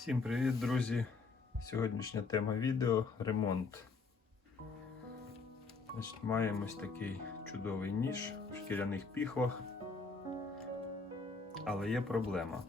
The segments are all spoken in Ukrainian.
Всім привіт, друзі! Сьогоднішня тема відео ремонт. Значить, маємо ось такий чудовий ніж в шкіряних піхвах. Але є проблема.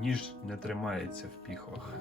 Ніж не тримається в піхвах.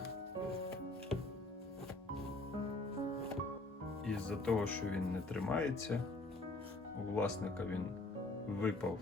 Із-за того, що він не тримається, у власника він випав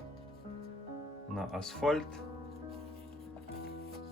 на асфальт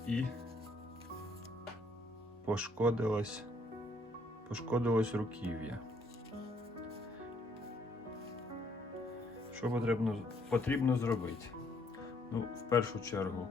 і пошкодилось, пошкодилось руків'я. Що потрібно, потрібно зробити? Ну, в першу чергу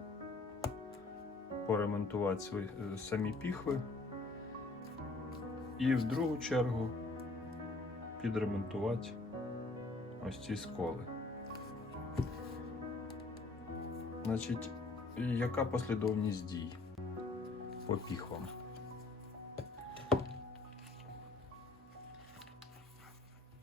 поремонтувати свої, е, самі піхви, і в другу чергу підремонтувати ось ці сколи. Значить, яка послідовність дій по піхвам?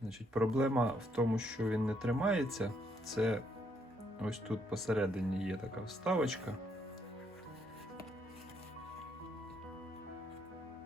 Значить, проблема в тому, що він не тримається. Це ось тут посередині є така вставочка.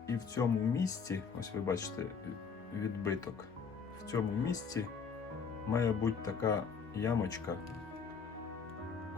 І в цьому місці, ось ви бачите відбиток, в цьому місці має бути така ямочка,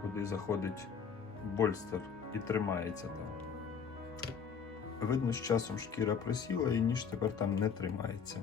куди заходить больстер і тримається там. Видно, з часом шкіра просіла і ніж тепер там не тримається.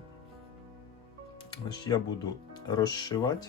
Значить, я буду розшивати,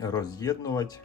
роз'єднувати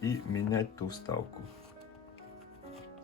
і міняти ту вставку.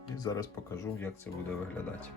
І зараз покажу, як це буде виглядати.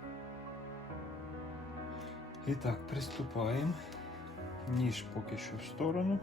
І так, приступаємо. Ніж поки що в сторону.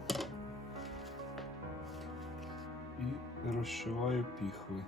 І розшиваю піхви.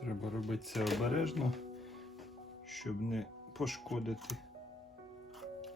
Треба робити це обережно, щоб не пошкодити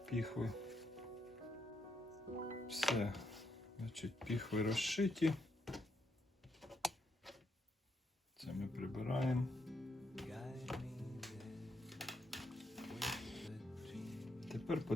піхви. Все, значить, піхви розшиті.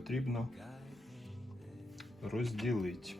Потрібно розділити.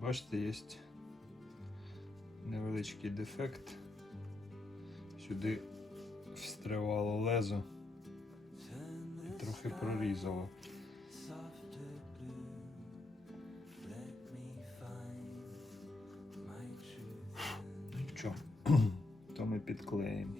Бачите, є невеличкий дефект. Сюди встрявало лезо трохи прорізало. Нічого, то ми підклеїмо.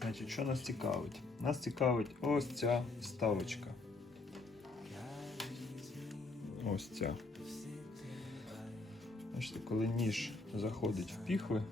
Значить, що нас цікавить? Нас цікавить ось ця ставочка. Ось ця. Бачите, коли ніж заходить в піхви,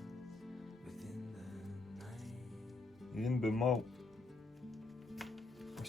він би мав,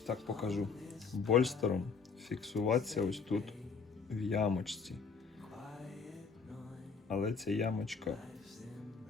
так покажу, больстером фіксуватися ось тут в ямочці. Але ця ямочка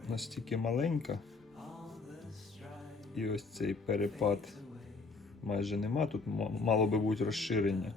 настільки маленька, і ось цей перепад майже нема, тут мало би бути розширення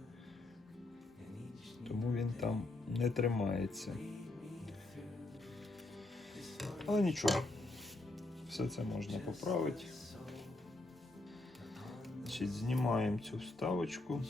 тому він там не тримається. Але нічого, все це можна поправити. Значить, Знімаємо цю вставочку.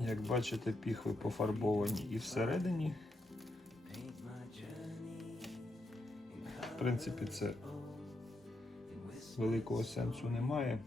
Як бачите, піхви пофарбовані і всередині. В принципі, це великого сенсу немає.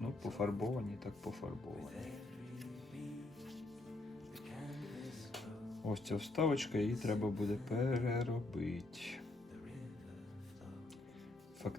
Ну, пофарбовані, так пофарбовані. Ось ця вставочка, її треба буде переробити.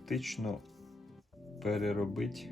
Фактично переробити. е,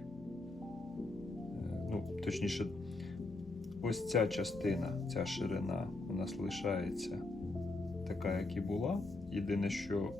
Ну, точніше, ось ця частина, ця ширина у нас лишається така, як і була. Єдине, що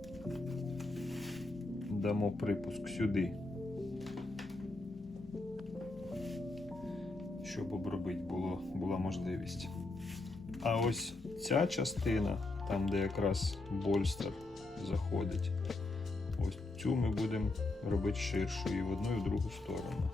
дамо припуск сюди. щоб обробити було, була можливість. А ось ця частина, там де якраз больстер заходить, цю ми будемо робити ширшою і в одну і в другу сторону.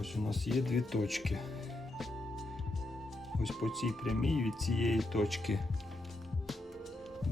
Ось у нас є дві точки. Ось по цій прямій від цієї точки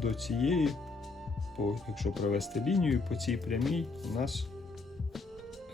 до цієї, по, якщо провести лінію, по цій прямій у нас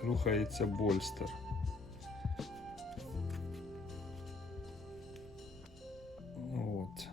рухається больстер. От.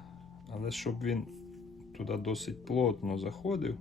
Але щоб він туди досить плотно заходив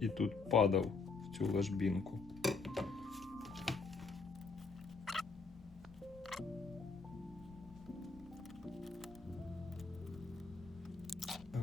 і тут падав в цю ложбінку.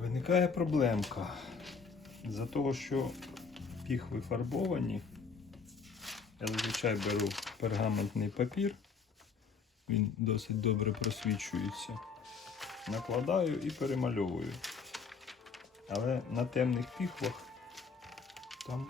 Виникає проблемка. За того, що піхви фарбовані, я зазвичай беру пергаментний папір, він досить добре просвічується. Накладаю і перемальовую. Але на темних піхвах там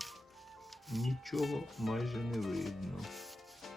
нічого майже не видно.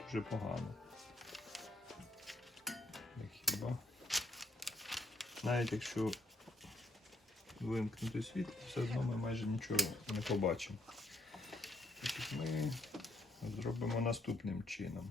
Дуже погано. Хіба? Навіть якщо вимкнути світло, все одно ми майже нічого не побачимо. Ми зробимо наступним чином.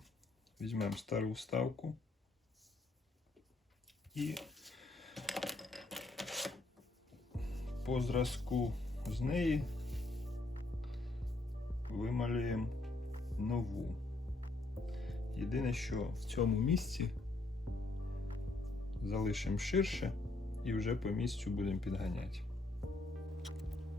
Візьмемо стару вставку і по зразку з неї вималюємо нову. Єдине, що в цьому місці залишимо ширше і вже по місцю будемо підганяти.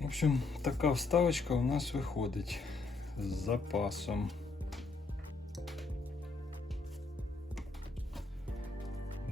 В общем, така вставочка у нас виходить з запасом.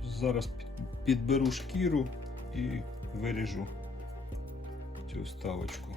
Зараз під- підберу шкіру і виріжу цю вставочку.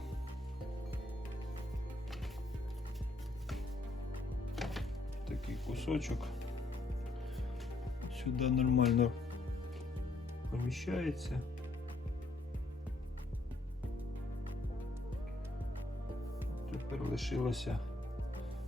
Такий кусочок сюди нормально поміщається. Тепер лишилося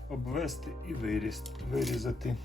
обвести і виріз, вирізати.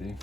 Виглядати.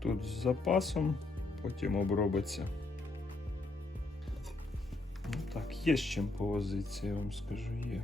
Тут з запасом, потім обробиться. Ну так, є з чим повозитися, я вам скажу, є.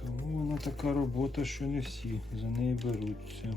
Тому вона така робота, що не всі за неї беруться.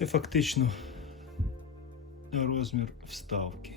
Це фактично розмір вставки.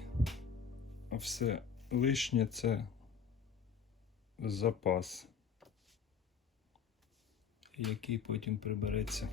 А все лишнє це запас, який потім прибереться.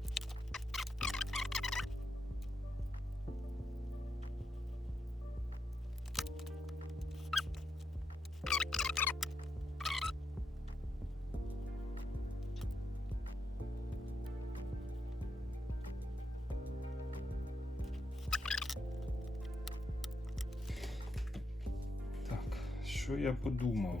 Що я подумав?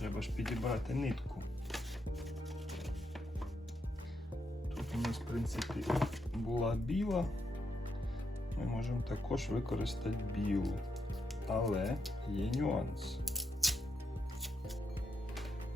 Треба ж підібрати нитку. Тут у нас, в принципі, була біла. Ми можемо також використати білу. Але є нюанс.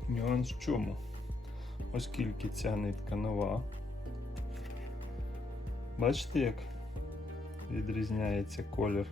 Нюанс в чому? оскільки ця нитка нова. Бачите, як відрізняється колір?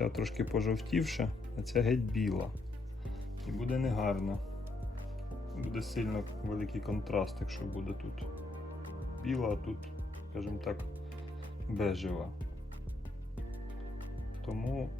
Ця трошки пожовтівша, а ця геть біла. І буде негарно. Буде сильно великий контраст, якщо буде тут біла, а тут, скажімо так, бежева. Тому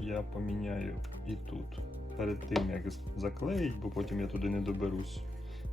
я поміняю і тут. Перед тим як заклеїть, бо потім я туди не доберусь.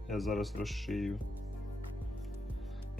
Я зараз розшию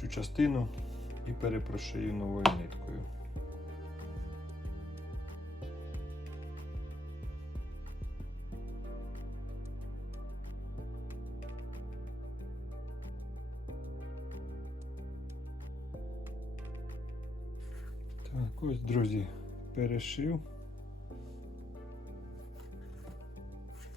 цю частину і перепрошию новою ниткою. Ось, друзі, перешив.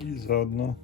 І заодно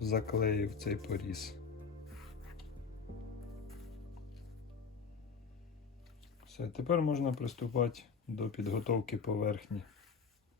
заклеїв цей поріз. Все, тепер можна приступати до підготовки поверхні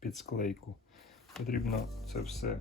під склейку. Потрібно це все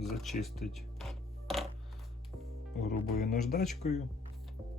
зачистити грубою наждачкою.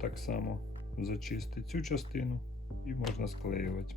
Так само зачистити цю частину і можна склеювати.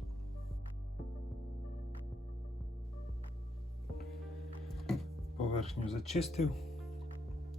Поверхню зачистив.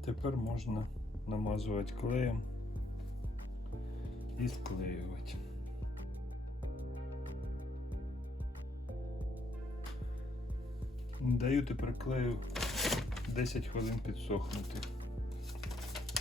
Тепер можна намазувати клеєм і склеювати. Даю тепер клею 10 хвилин підсохнути.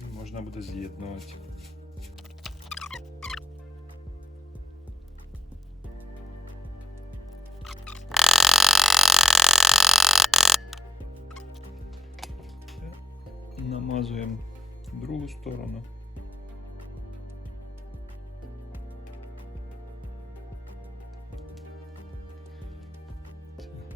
І можна буде з'єднувати.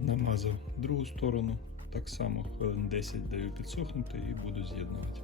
Намазав другу сторону, так само хвилин 10 даю підсохнути і буду з'єднувати.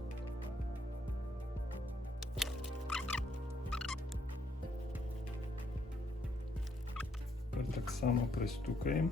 Тепер так само пристукаємо,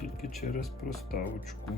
тільки через проставочку.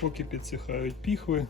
Поки підсихають піхви,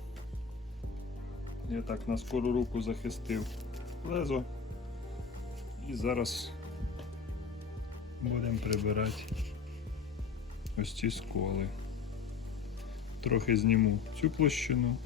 я так на скору руку захистив лезо і зараз будемо прибирати ось ці сколи. Трохи зніму цю площину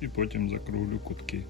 і потім закруглю кутки.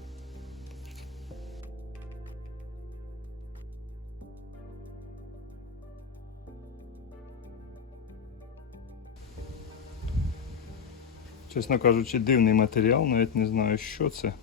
Чесно кажучи, дивний матеріал, навіть не знаю, що це.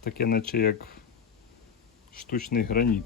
Таке наче як штучний граніт.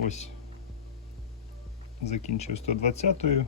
Ось. Закінчив 120-ю.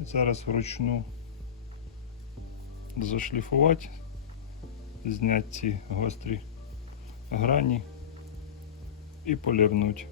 І зараз вручну зашліфувати, зняти ці гострі грані і полірнуть.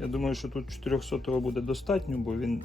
Я думаю, що тут 400 буде достатньо, бо він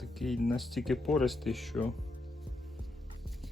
такий настільки пористий, що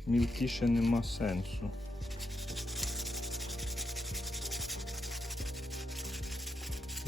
мілкіше нема сенсу.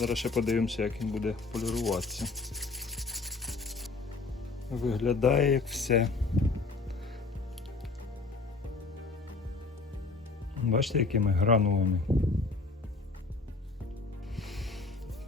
Зараз ще подивимося, як він буде поліруватися. Виглядає як все. Бачите, якими гранулами.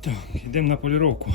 Так, йдемо на поліровку.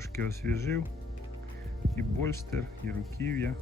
Трошки освіжив. І больстер, і руків'я.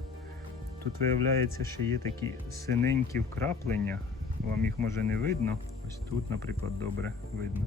Тут виявляється, що є такі синенькі вкраплення. Вам їх може не видно. Ось тут, наприклад, добре видно.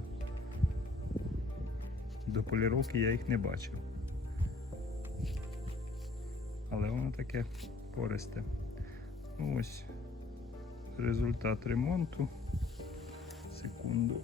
До поліровки я їх не бачив. Але воно таке пористе. Ось результат ремонту. Секунду.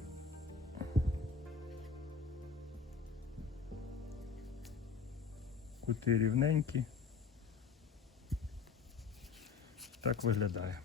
Кути рівненькі. Так виглядає.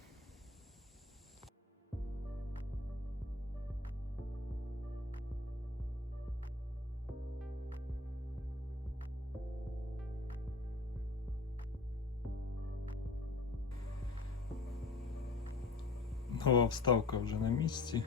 Нова вставка вже на місці.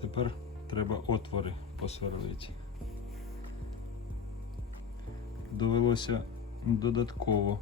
Тепер треба отвори посверлити. Довелося додатково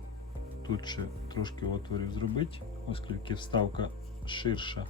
тут ще трошки отворів зробити, оскільки вставка ширша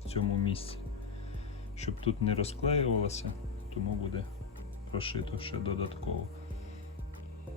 в цьому місці. Щоб тут не розклеювалося, тому буде прошито ще додатково.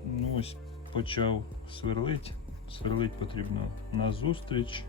Ну ось почав сверлить. Сверлить потрібно назустріч.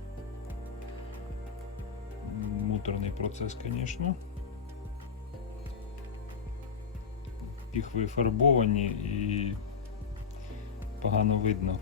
Муторний процес, звісно. Піхви фарбовані і погано видно,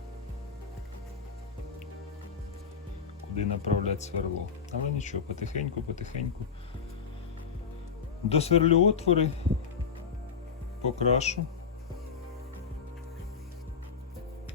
куди направляти сверло. Але нічого, потихеньку, потихеньку. Досверлю отвори, покрашу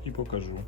і покажу.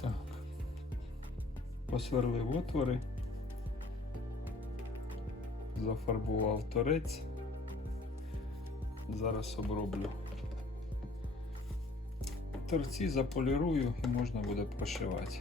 Так. Посверлив отвори. Зафарбував торець. Зараз оброблю. Торці заполірую і можна буде прошивати.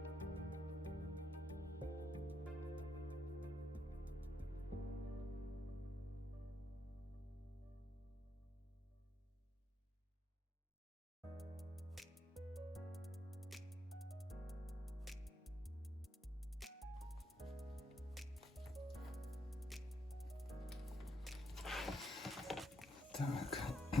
Так.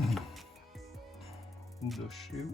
Дошив.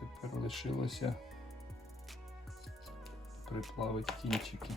Тепер лишилося приплавити кінчики.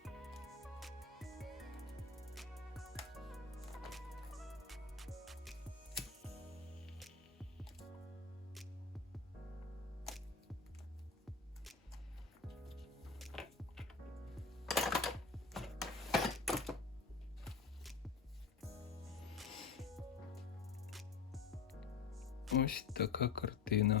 Ось така картина.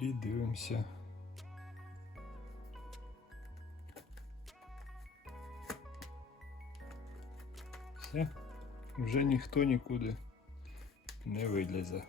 І дивимося. Все, вже ніхто нікуди не вилізе.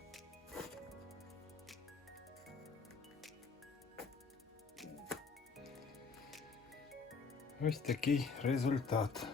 Ось такий результат.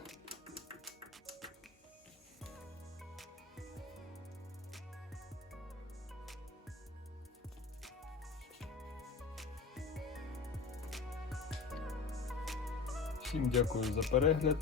Всім дякую за перегляд.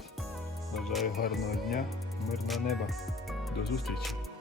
Бажаю гарного дня, мирного неба. До зустрічі!